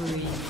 spree.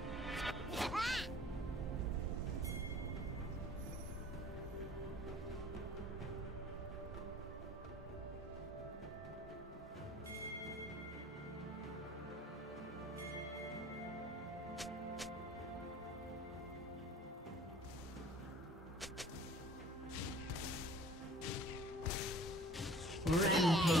Rampage.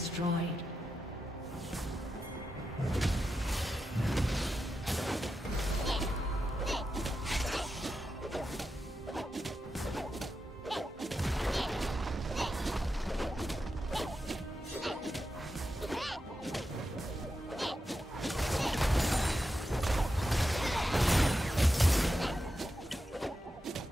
Destroyed.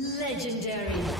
Legendary.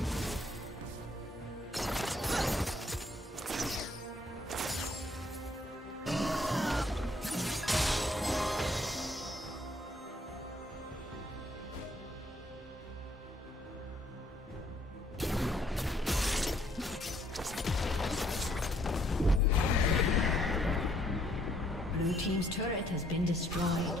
Been destroyed.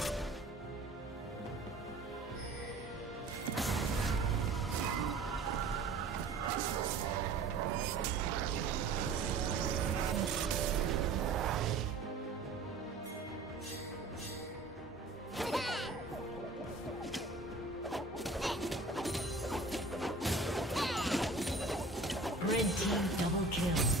kill.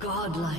Godlike.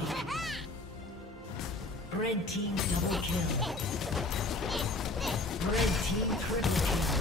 Red team double kill. Red team triple kill.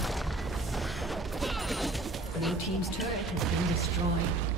Blue team's turret has been destroyed.